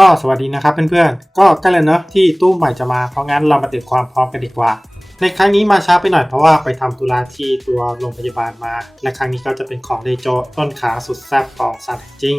ก็สวัสดีนะครับเพื่อนๆ ก็ใกล้แล้วเนอะที่ตู้ใหม่จะมาเพราะงั้นเรามาเตรียมความพร้อมกันดีกว่า ในครั้งนี้มาช้าไปหน่อยเพราะว่าไปทำตุลาที่ตัวโรงพยาบาลมา และครั้งนี้ก็จะเป็นของเลโจต้นขาสุดแซ่บของซานจริง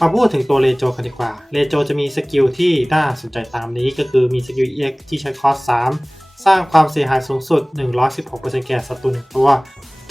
มาพูดถึงตัวเลโจกันดีกว่า เลโจจะมีสกิลที่น่าสนใจตามนี้ก็คือมีสกิล EX ที่ใช้คอส3สร้างความเสียหายสูงสุด 116%แก่ศัตรูหนึ่งตัว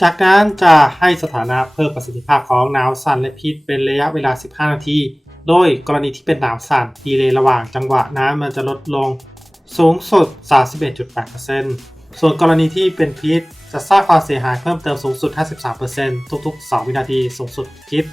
จากนั้นจะให้สถานะเพิ่มประสิทธิภาพของหนาวสั่นและพิษเป็นระยะเวลา 15 นาที โดยกรณีที่เป็นหนาวสั่นดีเลย์ระหว่างจังหวะน้ำมันจะลดลงสูงสุด 31.8%ส่วนกรณีที่เป็นพิษจะสร้างความเสียหายเพิ่มเติมสูงสุด 53%ทุก ๆ 2 วินาทีสูงสุดพิษ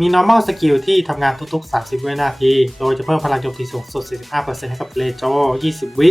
มี normal skill ที่ทำงานทุก ๆ 30 วินาที โดยจะเพิ่มพลังโจมตีสูงสุด 45%ให้กับเลโจ 20 วิ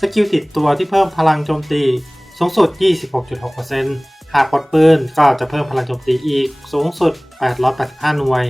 สกิลติดตัวที่เพิ่มพลังโจมตีสูงสุด 26.6%หากปลดปืนก็จะเพิ่มพลังโจมตีอีกสูงสุด 885 หน่วย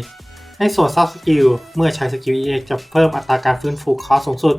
ในส่วนซับสกิลเมื่อใช้สกิล EX จะเพิ่มอัตราการฟื้นฟูคอสสูงสุด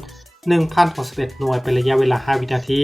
1,061 หน่วยเป็นระยะเวลา 5 วินาที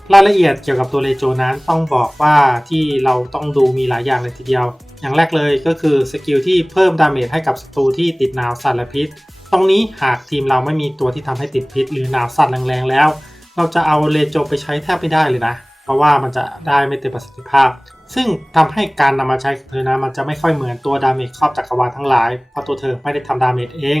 รายละเอียดเกี่ยวกับตัวเลโจนั้นต้องบอกว่าที่เราต้องดูมีหลายอย่างเลยทีเดียว อย่างแรกเลยก็คือสกิลที่เพิ่มดาเมจให้กับศัตรูที่ติดหนาวสั่นและพิษ ตรงนี้หากทีมเราไม่มีตัวที่ทำให้ติดพิษ หรือหนาวสั่นแรงๆแล้ว เราจะเอาเลโจไปใช้แทบไม่ได้เลยนะ เพราะว่ามันจะได้ไม่เต็มประสิทธิภาพ ซึ่งทำให้การนำมาใช้ของเธอนะมันจะไม่ค่อยเหมือนตัวดาเมจครอบจักรวาลทั้งหลาย เพราะตัวเธอไม่ได้ทำดาเมจเอง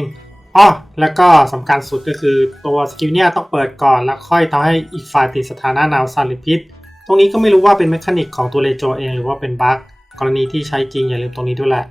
อ๋อแล้วก็สำคัญสุดก็คือตัวสกิลเนี่ยต้องเปิดก่อนแล้วค่อยทำให้อีกฝ่ายติดสถานะหนาวสั่นหรือพิษตรงนี้ก็ไม่รู้ว่าเป็นเมคานิกของตัวเลโจเองหรือว่าเป็นบั๊กกรณีที่ใช้จริงอย่าลืมตรงนี้ด้วยแหละ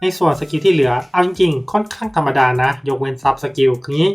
ในส่วนสกิลที่เหลือ เอาจริงๆ ค่อนข้างธรรมดานะ ยกเว้นซับสกิล คืองี้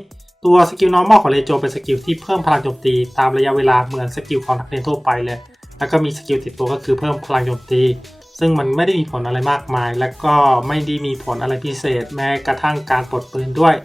ตัวสกิล normal ของเลโจเป็นสกิลที่เพิ่มพลังโจมตีตามระยะเวลาเหมือนสกิลของนักเรียนทั่วไปเลย แล้วก็มีสกิลติดตัวก็คือเพิ่มพลังโจมตี ซึ่งมันไม่ได้มีผลอะไรมากมาย และก็ไม่ได้มีผลอะไรพิเศษ แม้กระทั่งการปลดปืนด้วย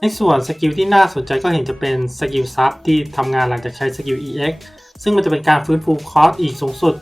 ในส่วนสกิลที่น่าสนใจก็เห็นจะเป็นสกิลซับที่ทำงานหลังจากใช้สกิล EX ซึ่งมันจะเป็นการฟื้นฟูคอสอีกสูงสุด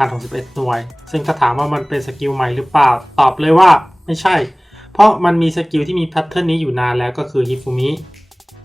1,061 หน่วย ซึ่งถ้าถามว่ามันเป็นสกิลใหม่หรือเปล่า ตอบเลยว่าไม่ใช่ เพราะมันมีสกิลที่มีแพทเทิร์นนี้อยู่นานแล้วก็คือฮิฟูมิ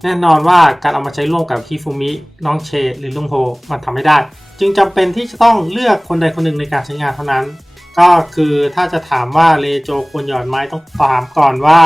แน่นอนว่าการเอามาใช้ร่วมกับฮิฟูมิน้องเชดหรือลุงโฮมันทำไม่ได้ จึงจำเป็นที่จะต้องเลือกคนใดคนหนึ่งในการใช้งานเท่านั้น ก็คือถ้าจะถามว่าเลโจควรหยอดไหมต้องถามก่อนว่า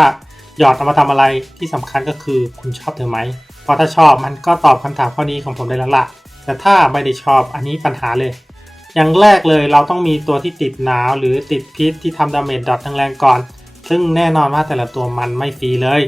หยอดเอามาทำอะไรที่สำคัญก็คือคุณชอบเธอไหมเพราะถ้าชอบมันก็ตอบคำถามข้อนี้ของผมได้แล้วล่ะ แต่ถ้าไม่ได้ชอบอันนี้ปัญหาเลย อย่างแรกเลยเราต้องมีตัวที่ติดหนาวหรือติดพิษที่ทำดาเมจดอทแรงๆก่อน ซึ่งแน่นอนว่าแต่ละตัวมันไม่ฟรีเลย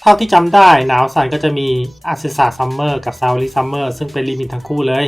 เท่าที่จำได้หนาวสั่นก็จะมีอาซิสาซัมเมอร์กับซาวลิซัมเมอร์ซึ่งเป็นลิมิตทั้งคู่เลย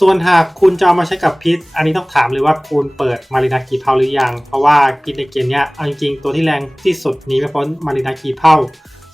ส่วนหากคุณจะเอามาใช้กับพิษ อันนี้ต้องถามเลยว่าคุณเปิดมารินากีเพาหรือยัง เพราะว่าพิษในเกมนี้เอาจริงๆตัวที่แรงที่สุดหนีไม่พ้นมารินากีเพา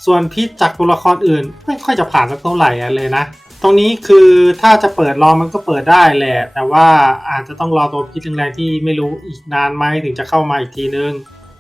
ส่วนพิษจากตัวละครอื่น ไม่ค่อยจะผ่านสักเท่าไหร่เลยนะ ตรงนี้คือถ้าจะเปิดรอมันก็เปิดได้แหละ แต่ว่าอาจจะต้องรอตัวพิษแรงๆที่ไม่รู้อีกนานไหมถึงจะเข้ามาอีกทีนึง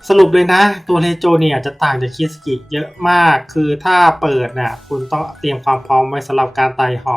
สรุปเลยนะ ตัวเลโจเนี่ยจะต่างจากคิสกิเยอะมาก คือถ้าเปิดน่ะคุณต้องเตรียมความพร้อมไว้สำหรับการไต่หอ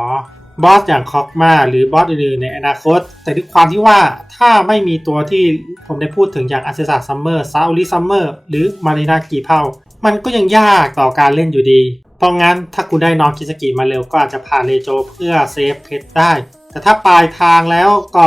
บอสอย่างคอกมาหรือบอสอื่นๆในอนาคต แต่ด้วยความที่ว่าถ้าไม่มีตัวที่ผมได้พูดถึงอย่างอาเซซาซัมเมอร์ซาอุลิซัมเมอร์หรือมารีนากีเพามันก็ยังยากต่อการเล่นอยู่ดี เพราะงั้นถ้าคุณได้น้องคิสกิมาเร็วก็อาจจะผ่านเลโจเพื่อเซฟเพชรได้ แต่ถ้าปลายทางแล้วก็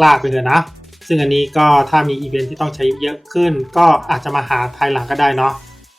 หลากๆไปเถอะนะ ซึ่งอันนี้ก็ถ้ามีอีเวนท์ที่ต้องใช้เยอะขึ้น ก็อาจจะมาหาภายหลังก็ได้เนาะ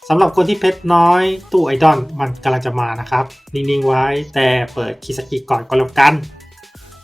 สำหรับคนที่เพชรน้อยตู้ไอดอลมันกำลังจะมานะครับ นิ่งๆไว้แต่เปิดคิสกิก่อนก็แล้วกัน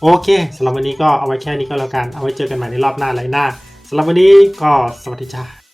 โอเคสำหรับวันนี้ก็เอาไว้แค่นี้ก็แล้วกัน เอาไว้เจอกันใหม่ในรอบหน้าไรหน้าสำหรับวันนี้ก็สวัสดีจ้า